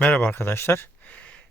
Merhaba arkadaşlar.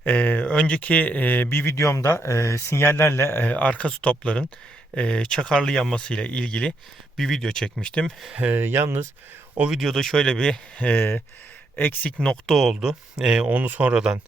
Ee, önceki e, bir videomda e, sinyallerle e, arka stopların e, çakarlı yanmasıyla ilgili bir video çekmiştim. E, yalnız o videoda şöyle bir e, eksik nokta oldu. E, onu sonradan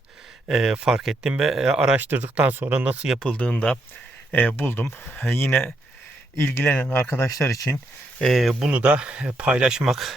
e, fark ettim ve e, araştırdıktan sonra nasıl yapıldığını da e, buldum. E, yine ilgilenen arkadaşlar için e, bunu da paylaşmak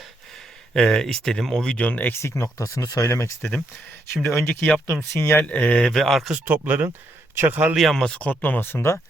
e, istedim. O videonun eksik noktasını söylemek istedim. Şimdi önceki yaptığım sinyal e, ve arka stopların çakarlı yanması kodlamasında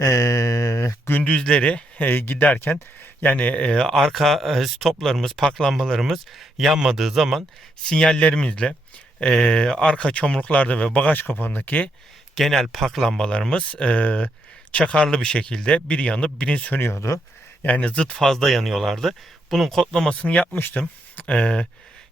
e, gündüzleri e, giderken yani e, arka e, stoplarımız, paklanmalarımız yanmadığı zaman sinyallerimizle e, arka çamurluklarda ve bagaj kapağındaki genel paklanmalarımız e, çakarlı bir şekilde biri yanıp biri sönüyordu. Yani zıt fazla yanıyorlardı. Bunun kodlamasını yapmıştım. E,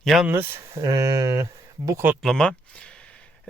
yalnız e, bu kodlama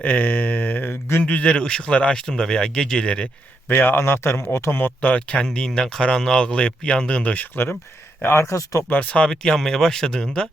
e, gündüzleri ışıkları açtığımda veya geceleri veya anahtarım otomodda kendinden karanlığı algılayıp yandığında ışıklarım e, arka stoplar sabit yanmaya başladığında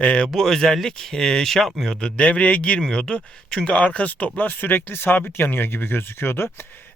e, bu özellik e, şey yapmıyordu devreye girmiyordu çünkü arka stoplar sürekli sabit yanıyor gibi gözüküyordu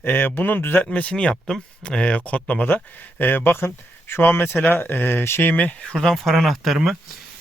e, bunun düzeltmesini yaptım e, kodlamada e, bakın şu an mesela e, şeyimi şuradan far anahtarımı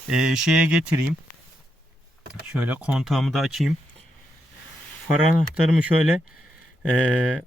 e, şeye getireyim şöyle kontağımı da açayım far anahtarımı şöyle e,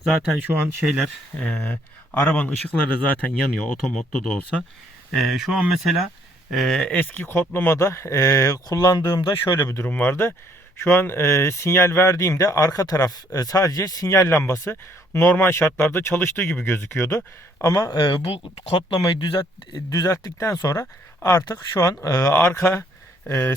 zaten şu an şeyler e, arabanın ışıkları zaten yanıyor otomodda da olsa. E, şu an mesela e, eski kodlamada e, kullandığımda şöyle bir durum vardı. Şu an e, sinyal verdiğimde arka taraf e, sadece sinyal lambası normal şartlarda çalıştığı gibi gözüküyordu. Ama e, bu kodlamayı düzelt, düzelttikten sonra artık şu an e, arka e,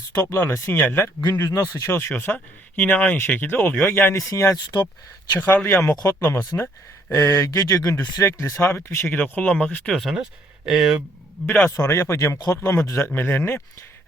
stoplarla sinyaller gündüz nasıl çalışıyorsa yine aynı şekilde oluyor. Yani sinyal stop çakarlı yanma kodlamasını e, gece gündüz sürekli sabit bir şekilde kullanmak istiyorsanız e, biraz sonra yapacağım kodlama düzeltmelerini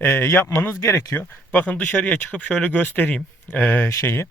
e, yapmanız gerekiyor. Bakın dışarıya çıkıp şöyle göstereyim e, şeyi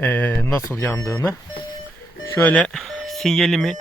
e, nasıl yandığını. Şöyle sinyalimi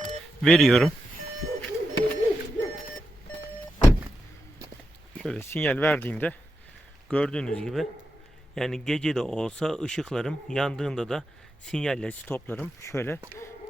veriyorum. Şöyle sinyal verdiğimde gördüğünüz gibi yani gece de olsa ışıklarım yandığında da sinyalle stoplarım şöyle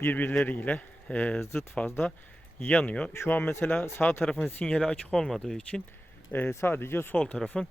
birbirleriyle e, zıt fazla yanıyor. Şu an mesela sağ tarafın sinyali açık olmadığı için e, sadece sol tarafın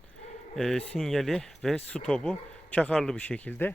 e, sinyali ve stopu çakarlı bir şekilde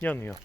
yanıyor.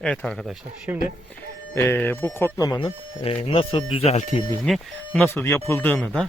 Evet arkadaşlar şimdi e, bu kodlamanın e, nasıl düzeltildiğini nasıl yapıldığını da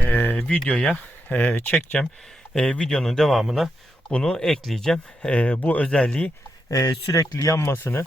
e, videoya e, çekeceğim. E, videonun devamına bunu ekleyeceğim. E, bu özelliği e, sürekli yanmasını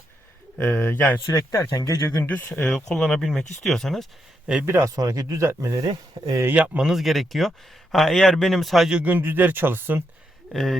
yani sürekli derken gece gündüz e, kullanabilmek istiyorsanız e, biraz sonraki düzeltmeleri e, yapmanız gerekiyor. Ha eğer benim sadece gündüzleri çalışsın,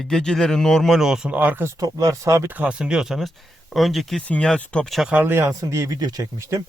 geceleri normal olsun, arka stoplar sabit kalsın diyorsanız önceki sinyal stop çakarlı yansın diye video çekmiştim.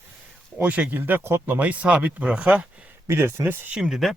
O şekilde kodlamayı sabit bırakabilirsiniz. Şimdi de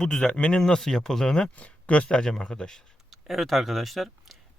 bu düzeltmenin nasıl yapıldığını göstereceğim arkadaşlar. Evet arkadaşlar.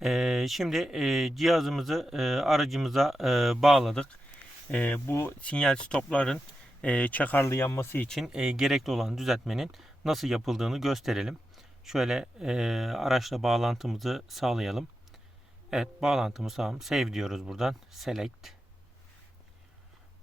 E, şimdi e, cihazımızı e, aracımıza e, bağladık. E, bu sinyal stopların e, çakarlı yanması için e, gerekli olan düzeltmenin nasıl yapıldığını gösterelim. Şöyle e, araçla bağlantımızı sağlayalım. Evet bağlantımız tamam. Save diyoruz buradan. Select.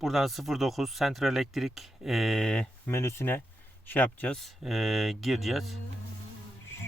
Buradan 09 Central Electric e, menüsüne şey yapacağız. E, gireceğiz.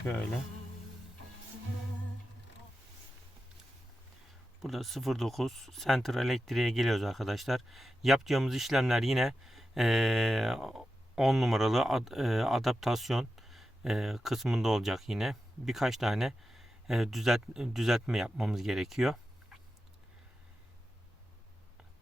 Şöyle. Burada 09 Central Electric'e geliyoruz arkadaşlar. Yapacağımız işlemler yine e, 10 numaralı ad, adaptasyon kısmında olacak yine. Birkaç tane düzelt, düzeltme yapmamız gerekiyor.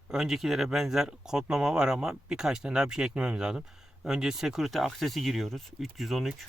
Öncekilere benzer kodlama var ama birkaç tane daha bir şey eklememiz lazım. Önce security access'i giriyoruz. 313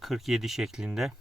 47 şeklinde.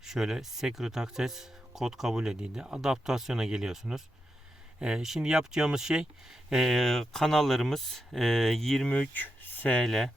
Şöyle security access kod kabul edildi. Adaptasyona geliyorsunuz. Ee, şimdi yapacağımız şey e, kanallarımız e, 23 SL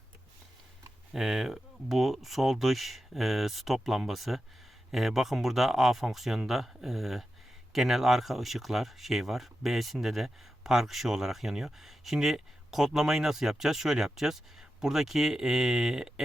e, bu sol dış e, stop lambası. E, bakın burada A fonksiyonunda e, genel arka ışıklar şey var. B'sinde de park ışığı olarak yanıyor. Şimdi kodlamayı nasıl yapacağız? Şöyle yapacağız. Buradaki e,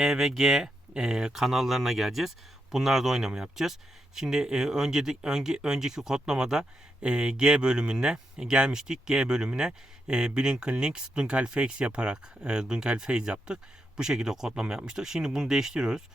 E ve G e, kanallarına geleceğiz. Bunlarda oynama yapacağız. Şimdi e, önce, önce, önceki kodlamada e, G bölümüne gelmiştik. G bölümüne e, Blinken Links Dunkel Fakes yaparak e, Dunkel Phase yaptık. Bu şekilde kodlama yapmıştık. Şimdi bunu değiştiriyoruz.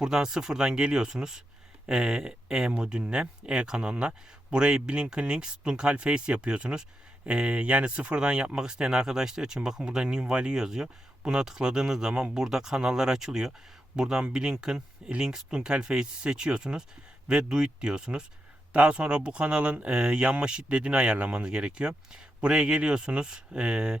Buradan sıfırdan geliyorsunuz. E, e modülüne, E kanalına. Burayı Blinken Links Dunkel Face yapıyorsunuz. E, yani sıfırdan yapmak isteyen arkadaşlar için bakın burada New yazıyor. Buna tıkladığınız zaman burada kanallar açılıyor. Buradan Blinken Links Dunkel Face'i seçiyorsunuz ve Do It diyorsunuz. Daha sonra bu kanalın e, yanma şiddetini ayarlamanız gerekiyor. Buraya geliyorsunuz. E,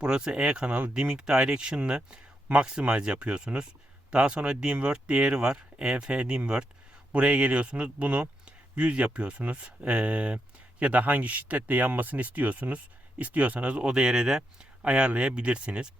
burası E kanalı. Dimming Direction'ını Maximize yapıyorsunuz. Daha sonra Dimword değeri var. EF Dimword. Buraya geliyorsunuz. Bunu 100 yapıyorsunuz. E, ya da hangi şiddetle yanmasını istiyorsunuz. İstiyorsanız o değere de ayarlayabilirsiniz.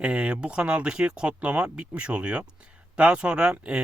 E, bu kanaldaki kodlama bitmiş oluyor. Daha sonra e,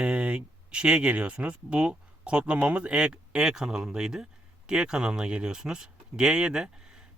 şeye geliyorsunuz. Bu kodlamamız E, e kanalındaydı. G kanalına geliyorsunuz. G'ye de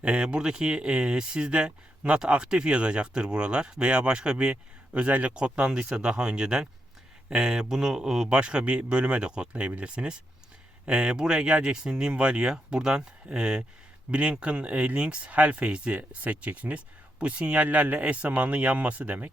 e, buradaki e, sizde not aktif yazacaktır buralar veya başka bir özellik kodlandıysa daha önceden e, bunu e, başka bir bölüme de kodlayabilirsiniz. E, buraya geleceksiniz lim value'ya. Buradan e, Blinken e, Links Hell Phase'i seçeceksiniz. Bu sinyallerle eş zamanlı yanması demek.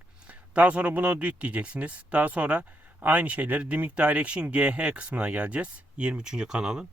Daha sonra buna düt diyeceksiniz. Daha sonra aynı şeyleri Dimming Direction GH kısmına geleceğiz. 23. kanalın.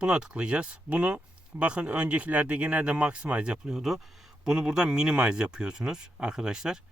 Buna tıklayacağız. Bunu bakın öncekilerde genelde maximize yapılıyordu. Bunu burada minimize yapıyorsunuz arkadaşlar.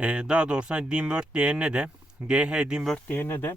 Ee, daha doğrusu dimword değerine de GH dimword değerine de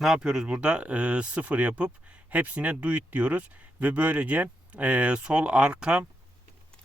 ne yapıyoruz burada? Ee, sıfır yapıp hepsine do it diyoruz ve böylece e, sol arka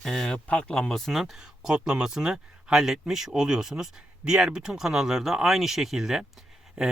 e, park lambasının kodlamasını halletmiş oluyorsunuz. Diğer bütün kanalları da aynı şekilde e,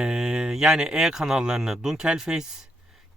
yani E kanallarını Dunkelface,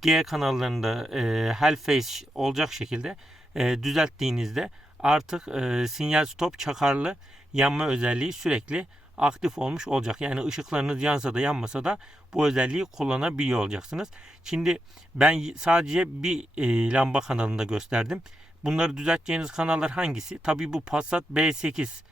G kanallarında e, Hellface olacak şekilde e, düzelttiğinizde artık e, sinyal stop çakarlı yanma özelliği sürekli aktif olmuş olacak. Yani ışıklarınız yansa da yanmasa da bu özelliği kullanabiliyor olacaksınız. Şimdi ben sadece bir e, lamba kanalında gösterdim. Bunları düzelteceğiniz kanallar hangisi? Tabii bu Passat B8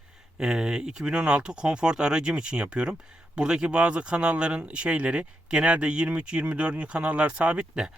e, 2016 Comfort aracım için yapıyorum. Buradaki bazı kanalların şeyleri genelde 23-24. kanallar sabit de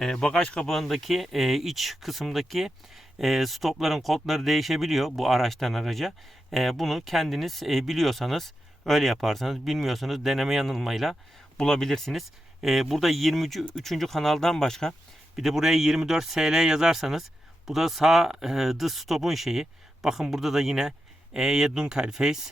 e, bagaj kapağındaki e, iç kısımdaki e, stopların kodları değişebiliyor bu araçtan araca. E, bunu kendiniz e, biliyorsanız öyle yaparsanız bilmiyorsanız deneme yanılmayla bulabilirsiniz. E, burada 23. kanaldan başka bir de buraya 24 SL yazarsanız bu da sağ e, dış stopun şeyi. Bakın burada da yine E'ye Dunkel Face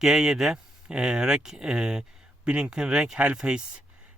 G'ye de e, Rek e, Blinken Renk Hellface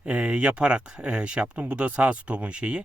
e, yaparak e, şey yaptım. Bu da sağ stopun şeyi.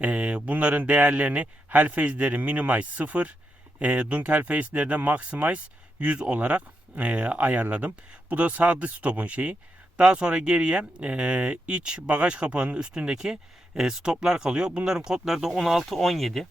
E, bunların değerlerini Hellface'leri minimize 0 e, Dunkelface'leri de maximize 100 olarak e, ayarladım. Bu da sağ dış stopun şeyi. Daha sonra geriye e, iç bagaj kapağının üstündeki e, stoplar kalıyor. Bunların kodları da 16 17.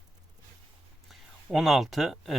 16 e,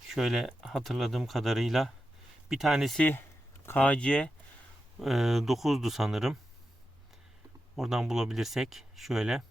şöyle hatırladığım kadarıyla bir tanesi KC e, 9'du sanırım. Oradan bulabilirsek şöyle.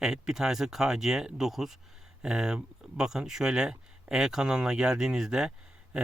Evet bir tanesi KC 9. E, bakın şöyle E kanalına geldiğinizde e,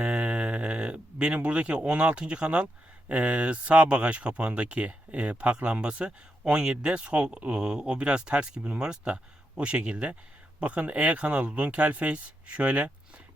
benim buradaki 16. kanal e, sağ bagaj kapağındaki e, park lambası. 17'de sol e, o biraz ters gibi numarası da o şekilde. Bakın E kanalı Dunkel Face şöyle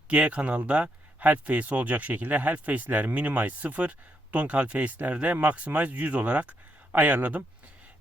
G kanalda Help Face olacak şekilde Help Face'ler minimize 0 Dunkel Face'lerde maximize 100 olarak ayarladım.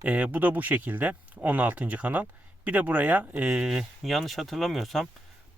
E, bu da bu şekilde 16. kanal. Bir de buraya e, yanlış hatırlamıyorsam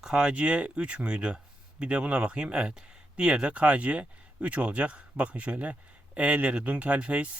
KC 3 müydü? Bir de buna bakayım. Evet. Diğeri de KC 3 olacak. Bakın şöyle. E'leri Dunkel Face,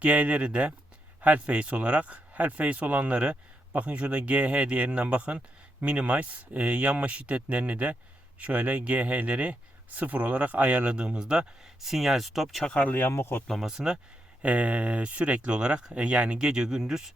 G'leri de Help Face olarak. Help Face olanları bakın şurada GH diğerinden bakın. Minimize e, yanma şiddetlerini de şöyle GH'leri sıfır olarak ayarladığımızda sinyal stop çakarlı yanma kodlamasını e, sürekli olarak e, yani gece gündüz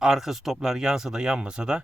arka stoplar yansa da yanmasa da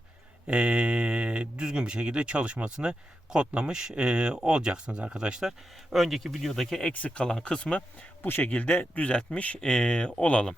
e, düzgün bir şekilde çalışmasını kodlamış e, olacaksınız arkadaşlar. Önceki videodaki eksik kalan kısmı bu şekilde düzeltmiş e, olalım.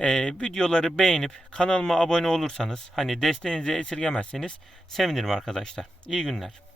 E, videoları beğenip kanalıma abone olursanız hani desteğinizi esirgemezseniz sevinirim arkadaşlar. İyi günler.